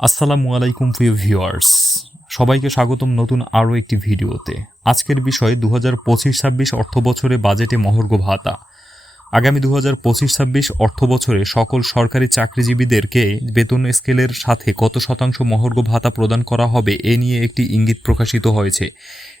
আসসালামু আলাইকুম প্রিয় ভিউয়ার্স। সবাইকে স্বাগতম নতুন আরও একটি ভিডিওতে। আজকের বিষয় দু হাজার পঁচিশ ছাব্বিশ অর্থ বছরে বাজেটে মহর্ঘ ভাতা। আগামী দু হাজার পঁচিশ ছাব্বিশ অর্থ বছরে সকল সরকারি চাকরিজীবীদেরকে বেতন স্কেলের সাথে কত শতাংশ মহর্ঘ ভাতা প্রদান করা হবে এ নিয়ে একটি ইঙ্গিত প্রকাশিত হয়েছে।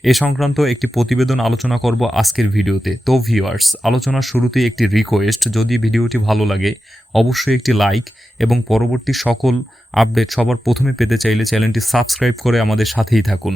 এ সংক্রান্ত একটি প্রতিবেদন আলোচনা করব আজকের ভিডিওতে। তো ভিউয়ার্স, আলোচনার শুরুতেই একটি রিকোয়েস্ট যদি ভিডিওটি ভালো লাগে, অবশ্যই একটি লাইক এবং পরবর্তী সকল আপডেট সবার প্রথমে পেতে চাইলে চ্যানেলটি সাবস্ক্রাইব করে আমাদের সাথেই থাকুন।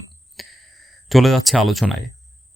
চলে যাচ্ছে আলোচনায়।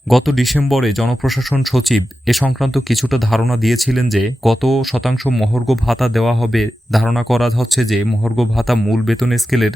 গত ডিসেম্বরে জনপ্রশাসন সচিব এ সংক্রান্ত কিছুটা ধারণা দিয়েছিলেন যে কত শতাংশ মহর্ঘ ভাতা দেওয়া হবে। ধারণা করা হচ্ছে যে মহর্ঘ ভাতা মূল বেতন স্কেলের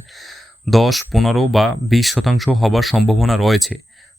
দশ, পনেরো বা বিশ শতাংশ হবার সম্ভাবনা রয়েছে।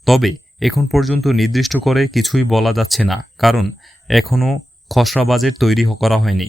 তবে এখন পর্যন্ত নির্দিষ্ট করে কিছুই বলা যাচ্ছে না, কারণ এখনও খসড়া বাজেট তৈরি করা হয়নি।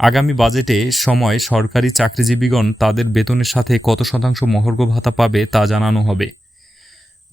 আগামী বাজেটে সময় সরকারি চাকরিজীবীগণ তাদের বেতনের সাথে কত শতাংশ মহর্ঘ ভাতা পাবে তা জানানো হবে।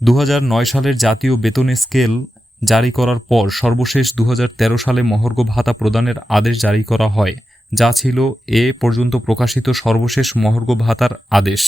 দু হাজার নয় সালের জাতীয় বেতন স্কেল জারি করার পর সর্বশেষ দু হাজার তেরো সালে মহর্ঘ ভাতা প্রদানের আদেশ জারি করা হয়, যা ছিল এ পর্যন্ত প্রকাশিত সর্বশেষ মহর্ঘ ভাতার আদেশ।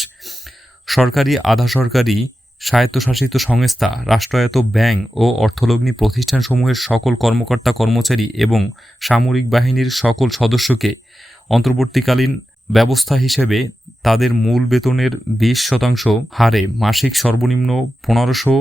সরকারি আধা সরকারি স্বায়ত্তশাসিত সংস্থা, রাষ্ট্রায়ত্ত ব্যাংক ও অর্থলগ্নি প্রতিষ্ঠানসমূহের সকল কর্মকর্তা কর্মচারী এবং সামরিক বাহিনীর সকল সদস্যকে অন্তর্বর্তীকালীন ব্যবস্থা হিসেবে তাদের মূল বেতনের বিশ শতাংশ হারে মাসিক সর্বনিম্ন পনেরোশো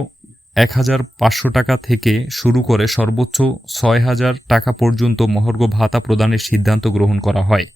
এক হাজার পাঁচশো টাকা থেকে শুরু করে সর্বোচ্চ ছয় হাজার টাকা পর্যন্ত মহর্ঘ ভাতা প্রদানের সিদ্ধান্ত গ্রহণ করা হয়।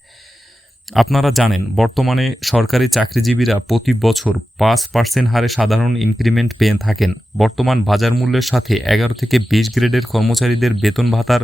আপনারা জানেন, বর্তমানে সরকারি চাকরিজীবীরা প্রতি বছর পাঁচ পার্সেন্ট হারে সাধারণ ইনক্রিমেন্ট পেয়ে থাকেন। বর্তমান বাজার মূল্যের সাথে এগারো থেকে বিশ গ্রেডের কর্মচারীদের বেতন ভাতার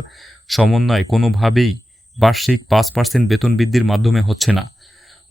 সমন্বয় কোনোভাবেই বার্ষিক পাঁচ পার্সেন্ট বেতন বৃদ্ধির মাধ্যমে হচ্ছে না।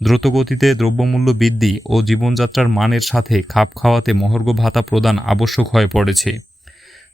দ্রুতগতিতে দ্রব্যমূল্য বৃদ্ধি ও জীবনযাত্রার মানের সাথে খাপ খাওয়াতে মহর্ঘ ভাতা প্রদান আবশ্যক হয়ে পড়েছে।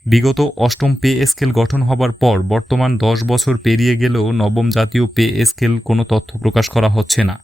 বিগত অষ্টম পে স্কেল গঠন হবার পর বর্তমান দশ বছর পেরিয়ে গেলেও নবম জাতীয় পে স্কেল কোনো তথ্য প্রকাশ করা হচ্ছে না।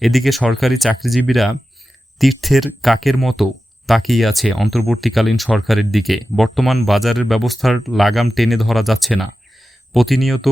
এদিকে সরকারি চাকরিজীবীরা তীর্থের কাকের মতো তাকিয়ে আছে অন্তর্বর্তীকালীন সরকারের দিকে। বর্তমান বাজারের ব্যবস্থার লাগাম টেনে ধরা যাচ্ছে না। প্রতিনিয়ত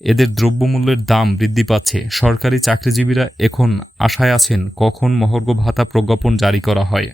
এদের দ্রব্যমূল্যের দাম বৃদ্ধি পাচ্ছে। সরকারি চাকরিজীবীরা এখন আশায় আছেন কখন মহর্ঘ ভাতা প্রজ্ঞাপন জারি করা হয়।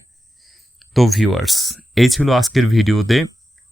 তো ভিউয়ার্স এই ছিল আজকের ভিডিওতে।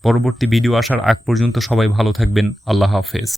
পরবর্তী ভিডিও আসার আগ পর্যন্ত সবাই ভালো থাকবেন। আল্লাহ হাফেজ।